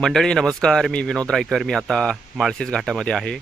मंडळी नमस्कार. मी विनोद रायकर. मी आता माळशेज घाटामध्ये आहे.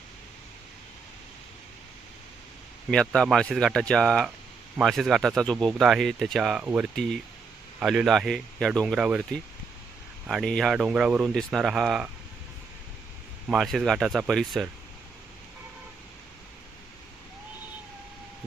मी आता माळशेज घाटाच्या माळशेज घाटाचा जो बोगदा आहे त्याच्या वरती आलेलो आहे या डोंगरावरती. आणि ह्या डोंगरावरून दिसणारा हा माळशेज घाटाचा परिसर.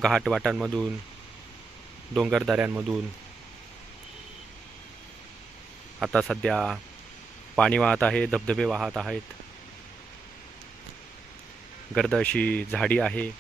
घाटवाटांमधून डोंगरदऱ्यांमधून. आता सध्या पाणी वाहत आहे धबधबे वाहत आहेत. गर्द अशी झाडी आहे.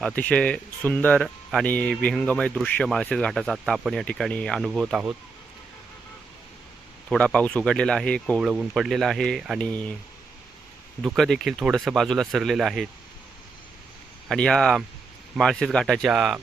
अतिशय सुंदर आणि विहंगमय दृश्य माळशेज घाटाचा आत्ता आपण या ठिकाणी अनुभवत आहोत. थोडा पाऊस उघडलेला आहे कोवळं ऊन पडलेलं आहे आणि धुकं देखील थोडंसं बाजूला सरलेलं आहे. आणि ह्या माळशेज घाटाच्या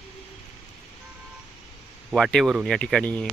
वाटेवरून या ठिकाणी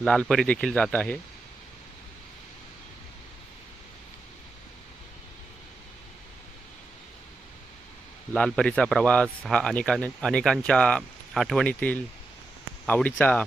लालपरी देखील जात आहे. लालपरीचा प्रवास हा अनेकां अनेकांच्या आठवणीतील आवडीचा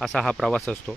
असा हा प्रवास असतो.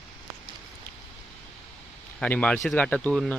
आणि माळशेज घाटातून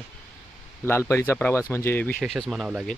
लालपरीचा प्रवास म्हणजे विशेषच म्हणावं लागेल.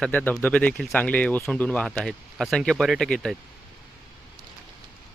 सध्या धबधबे देखील चांगले ओसंडून वाहत आहेत. असंख्य पर्यटक येत आहेत.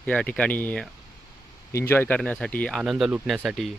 या ठिकाणी एन्जॉय करण्यासाठी आनंद लुटण्यासाठी.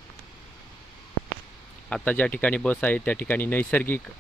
आता ज्या ठिकाणी बस आहे त्या ठिकाणी नैसर्गिक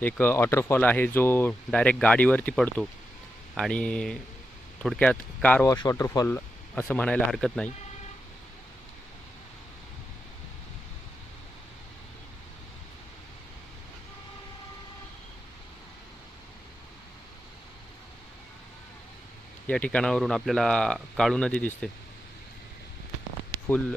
एक वॉटरफॉल आहे जो डायरेक्ट गाडीवरती पडतो. आणि थोडक्यात कार वॉश वॉटरफॉल असं म्हणायला हरकत नाही. या ठिकाणावरून आपल्याला काळू नदी दिसते. फुल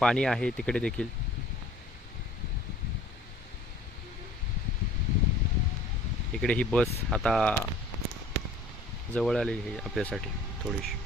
पाणी आहे तिकडे देखील. इकडे ही बस आता जवळ आली आहे आपल्यासाठी थोडीशी.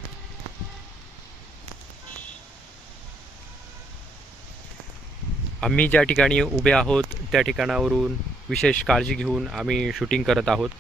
आम्ही ज्या ठिकाणी उभे आहोत त्या ठिकाणावरून विशेष काळजी घेऊन आम्ही शूटिंग करत आहोत.